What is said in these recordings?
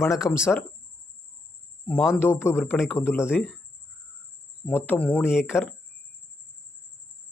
வணக்கம் சார். மாந்தோப்பு விற்பனைக்கு வந்துள்ளது. மொத்தம் மூணு ஏக்கர்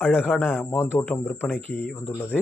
அழகான மாந்தோட்டம் விற்பனைக்கு வந்துள்ளது.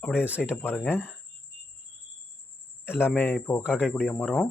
அப்படியே சைட்டை பாருங்கள் எல்லாமே இப்போது காக்கக்கூடிய மரம்.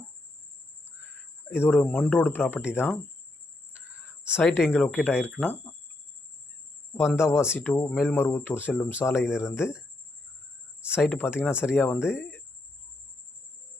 இது ஒரு மண் ரோடு ப்ராப்பர்ட்டி தான். சைட் எங்கே லொக்கேட் ஆகிருக்குன்னா வந்தாவாசி டு மேல்மருவத்தூர் செல்லும் சாலையிலிருந்து சைட்டு பார்த்திங்கன்னா சரியாக வந்து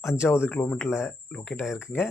அஞ்சாவது கிலோமீட்டரில் லொக்கேட் ஆகிருக்குங்க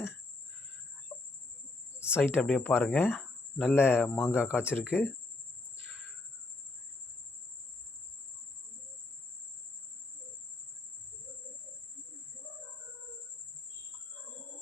சைட் அப்படியே பாருங்கள் நல்ல மாங்காய் காய்ச்சிருக்கு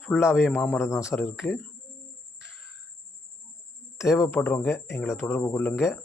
ஃபுல்லாகவே மாமரம் தான் சார் இருக்குது தேவைப்படுறவங்க எங்களை தொடர்பு கொள்ளுங்கள்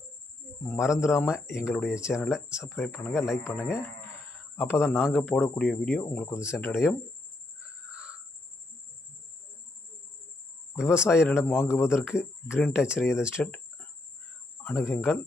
மறந்துடாமல் எங்களுடைய சேனலை சப்ஸ்கிரைப் பண்ணுங்கள் லைக் பண்ணுங்கள் அப்போ தான் நாங்கள் போடக்கூடிய வீடியோ உங்களுக்கு வந்து சென்றடையும். விவசாய நிலம் வாங்குவதற்கு கிரீன் டச் ரியல் எஸ்டேட் அணுகுங்கள்.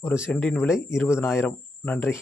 ஒரு சென்டின் விலை இருபதனாயிரம். நன்றி.